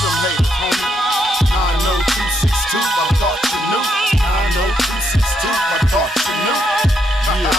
them haters, homie. 90262, I thought you knew. 90262, I thought you knew. Yeah.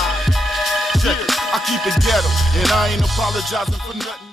Check it. I keep it ghetto, and I ain't apologizing for nothing.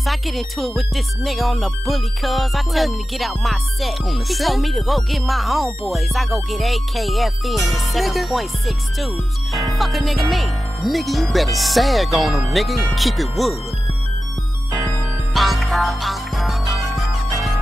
Cuz I get into it with this nigga on the bully, cuz I tell him to get out my set. On the he set? told me to go get my homeboys. I go get AKFN and Nigga. 7.62s. Fuck a nigga me. Nigga, you better sag on them, nigga, and keep it wood.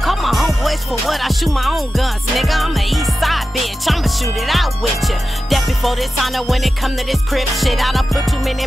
Call my homeboys for what? I shoot my own guns, nigga. I'm a east side bitch. I'ma shoot it out with ya. That before this honor when it come to this Crip shit. I done put too many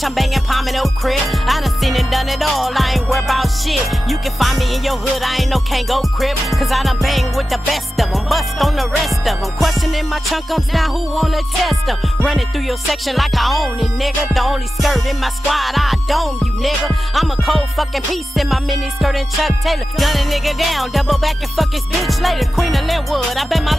Bitch, I'm banging Palm and Oak Crip. I done seen and done it all. I ain't worried about shit. You can find me in your hood. I ain't no can't go Crip. Cause I done bang with the best of them. Bust on the rest of them. Questioning my chunkums now. Who wanna test them? Running through your section like I own it, nigga. The only skirt in my squad. I dome you, nigga. I'm a cold fucking piece in my mini skirt and Chuck Taylor. Gun a nigga down, double back and fuck his bitch later. Queen of Lynwood, I bet my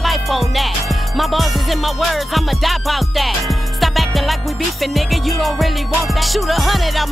life on that. My balls is in my words, I'ma die about that.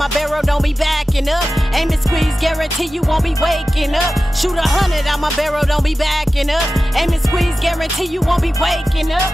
My barrel, don't be backing up. Aim and squeeze, guarantee you won't be waking up. Shoot a hundred out my barrel, don't be backing up. Aim and squeeze, guarantee you won't be waking up.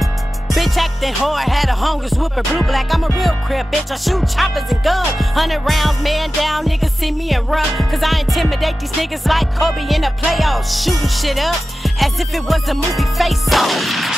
Bitch acting hard, had a hunger, whooping blue black. I'm a real Crip, bitch. I shoot choppers and guns. Hundred rounds, man down, niggas see me and run. Cause I intimidate these niggas like Kobe in the playoffs. Shooting shit up as if it was a movie face off.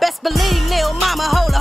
Best believe Lil Mama hold a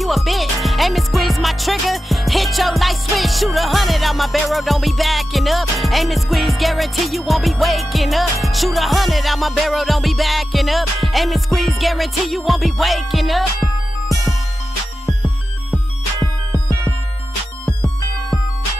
you a bitch. Aim and squeeze my trigger, hit your light switch, shoot a hundred out my barrel, don't be backing up. Aim and squeeze, guarantee you won't be waking up. Shoot a hundred out my barrel, don't be backing up. Aim and squeeze, guarantee you won't be waking up.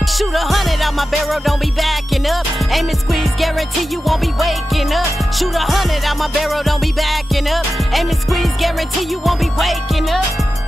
Shoot a hundred out my barrel, don't be backing up. Aim and squeeze, guarantee you won't be waking up. Shoot a hundred out my barrel, don't be backing up. Aim and squeeze, guarantee you won't be waking up.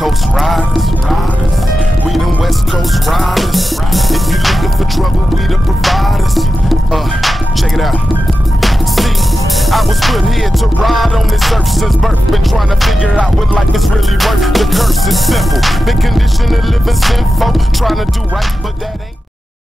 Coast riders. We them West Coast riders. If you looking for trouble, we the providers. Uh, check it out. See, I was put here to ride on this earth since birth. Been trying to figure out what life is really worth. The curse is simple. Been conditioned to live in sinful. Trying to do right, but that ain't.